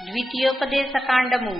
ద్వితీయోపదేశకాండము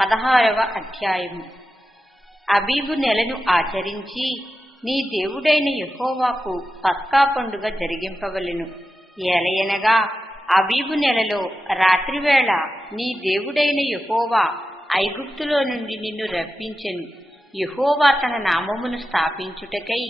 పదహారవ అధ్యాయము. అబీబు నెలను ఆచరించి నీ దేవుడైన యహోవాకు పస్కా పండుగ జరిగింపవలెను. ఏలయనగా అబీబు నెలలో రాత్రివేళ నీ దేవుడైన యహోవా ఐగుప్తులో నుండి నిన్ను రప్పించెను. యహోవా తన నామమును స్థాపించుటకై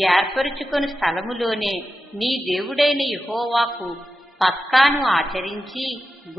ఏర్పరుచుకొని స్థలములోనే నీ దేవుడైన యహోవాకు పస్కాను ఆచరించి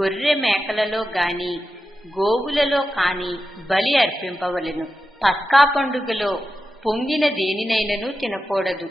గొర్రె మేకలలో గాని గోవులలో కాని బలి అర్పింపవలను. పస్కా పండుగలో పొంగిన దేనినైనను తినకూడదు.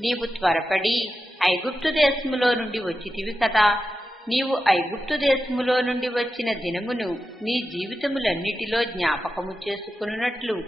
నీవు త్వరపడి ఐగుప్తు దేశములో నుండి వచ్చితివి కదా. నీవు ఐగుప్తు దేశములో నుండి వచ్చిన దినమును నీ జీవితములన్నిటిలో జ్ఞాపకము చేసుకున్నట్లు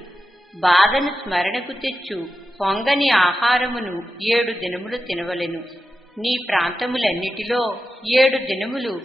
బాధను స్మరణకు తెచ్చు పొంగని ఆహారమును ఏడు దినములు తినవలెను. నీ ప్రాంతములన్నిటిలో ఏడు దినములు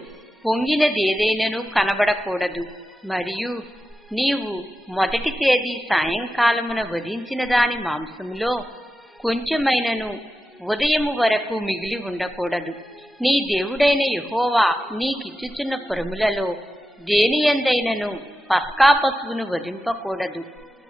పొంగినదేదైనను కనబడకూడదు. మరియు నీవు మొదటి తేదీ సాయంకాలమున వధించిన దాని మాంసములో కొంచెమైనను ఉదయము వరకు మిగిలి ఉండకూడదు. నీ దేవుడైన యహోవా నీకిచ్చుచున్న పురములలో దేనియందైనను పస్కా పశువును వధింపకూడదు.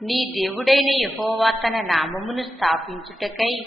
నీ దేవుడైన యహోవా తన నామమును స్థాపించుటకై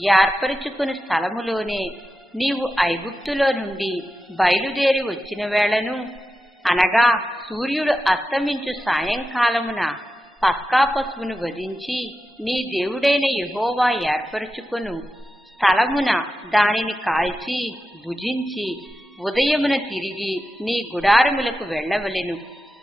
ఏర్పరుచుకుని స్థలములోనే నీవు ఐగుప్తులో నుండి బయలుదేరి వచ్చిన వేళను అనగా సూర్యుడు అస్తమించు సాయంకాలమున పస్కా పశువును వధించి నీ దేవుడైన యహోవా ఏర్పరుచుకొను. స్థలమున దానిని కాల్చి భుజించి ఉదయమున తిరిగి నీ గుడారములకు వెళ్ళవలెను.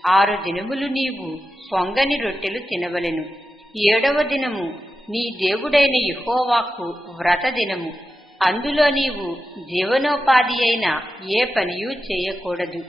ఆరు దినములు నీవు పొంగని రొట్టెలు తినవలెను. ఏడవ దినము నీ దేవుడైన యహోవాకు వ్రతదినము. అందులో నీవు జీవనోపాధి అయిన ఏ పనియూ చేయకూడదు.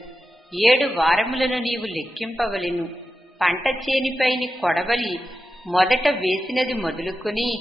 ఏడు వారములను నీవు లెక్కింపవలెను. పంట చేనిపైని కొడవలి మొదట వేసినది మొదలుకొని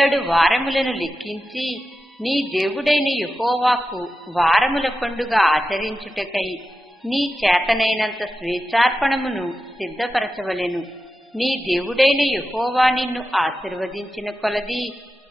ఏడు వారములను లెక్కించి నీ దేవుడైన యహోవాకు వారముల పండుగ ఆచరించుటకై నీ చేతనైనంత స్వేచ్ఛార్పణమును సిద్ధపరచవలెను. నీ దేవుడైన యహోవా నిన్ను ఆశీర్వదించిన కొలది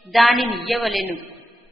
దానినియ్యవలెను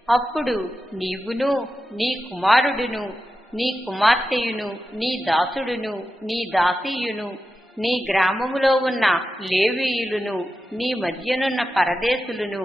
అప్పుడు నీవును నీ కుమారుడును నీ కుమార్తెయును నీ దాసుడును నీ దాసీయును నీ గ్రామములో ఉన్న లేవీయులను నీ మధ్యనున్న పరదేశులను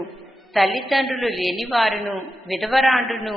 తల్లిదండ్రులు లేనివారును విధవరాండును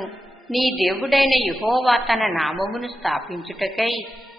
నీ దేవుడైన యహోవా తన నామమును స్థాపించుటకై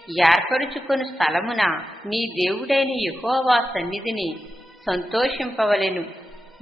ఏర్పరుచుకుని స్థలమున నీ దేవుడైన యహోవా సన్నిధిని సంతోషింపవలెను.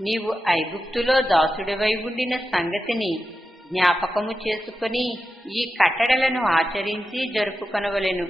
నీవు ఐగుప్తులో దాసుడివై ఉండిన సంగతిని జ్ఞాపకము చేసుకుని ఈ కట్టడలను ఆచరించి జరుపుకొనవలెను.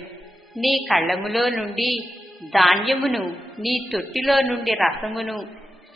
నీ కళ్ళములో నుండి ధాన్యమును నీ తొట్టిలో నుండి రసమును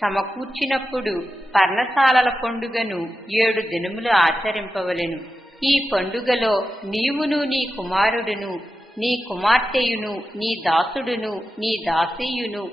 సమకూర్చినప్పుడు పర్ణశాలల పండుగను ఏడు దినములు ఆచరింపవలెను. ఈ పండుగలో నీవును నీ కుమారుడును నీ కుమార్తెయును నీ దాసుడును నీ దాసీయును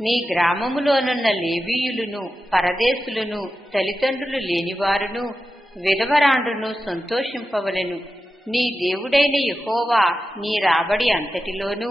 నీ గ్రామములోనున్న లేవీయులను పరదేశులను తల్లిదండ్రులు లేనివారును విధవరాండ్రును సంతోషింపవలెను. నీ దేవుడైన యహోవా నీ రాబడి అంతటిలోనూ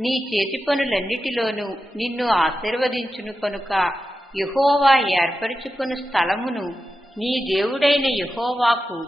నీ చేతి పనులన్నిటిలోనూ నిన్ను ఆశీర్వదించును కనుక. యహోవా ఏర్పరుచుకుని స్థలమును నీ దేవుడైన యహోవాకు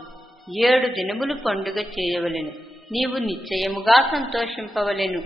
ఏడు దినములు పండుగ చేయవలెను. నీవు నిశ్చయముగా సంతోషింపవలెను.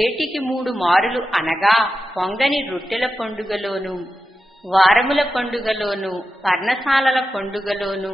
ఏటికి మూడు మారులు అనగా పొంగని రొట్టెల పండుగలోను వారముల పండుగలోను పర్ణశాలల పండుగలోను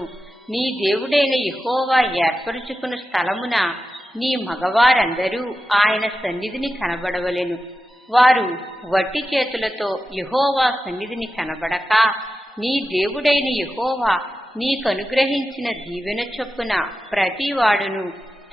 నీ దేవుడైన యహోవా ఏర్పరుచుకున్న స్థలమున నీ మగవారందరూ ఆయన సన్నిధిని కనబడవలెను. వారు వట్టి చేతులతో యహోవా సన్నిధిని కనబడక నీ దేవుడైన యహోవా నీకనుగ్రహించిన దీవెన చొప్పున ప్రతివాడును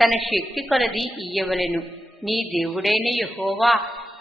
తన శక్తి కొలది ఇయ్యవలెను. నీ దేవుడైన యహోవా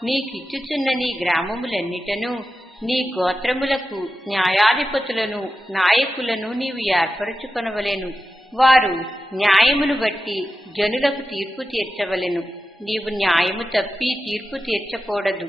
నీకిచ్చుచున్న నీ గ్రామములన్నిటను నీ గోత్రములకు న్యాయాధిపతులను నాయకులను నీవు ఏర్పరచుకొనవలెను. వారు న్యాయమును బట్టి జనులకు తీర్పు తీర్చవలెను. నీవు న్యాయము తప్పి తీర్పు తీర్చకూడదు.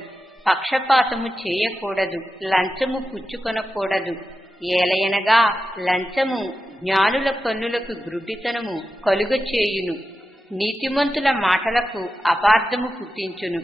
పక్షపాతము చేయకూడదు. లంచము పుచ్చుకొనకూడదు. ఏలయనగా లంచము జ్ఞానుల కన్నులకు గ్రుడ్డితనము కలుగచేయును. నీతిమంతుల మాటలకు అపార్థము పుట్టించును.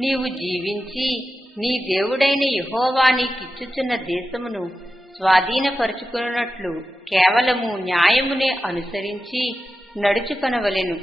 నీవు జీవించి నీ దేవుడైన యహోవా నీకిచ్చుచున్న దేశమును స్వాధీనపరుచుకున్నట్లు కేవలము న్యాయమునే అనుసరించి నడుచుకొనవలెను.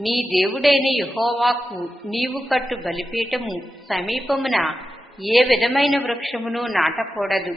నీ దేవుడైన యహోవాకు నీవు కట్టు బలిపీఠము సమీపమున ఏ విధమైన వృక్షమును నాటకూడదు.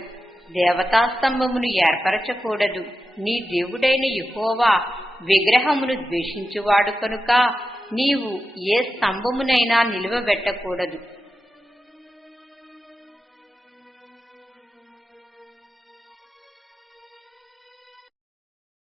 దేవతాస్తంభమును ఏర్పరచకూడదు. నీ దేవుడైన యహోవా విగ్రహమును ద్వేషించువాడు కనుక నీవు ఏ స్తంభమునైనా నిలువబెట్టకూడదు.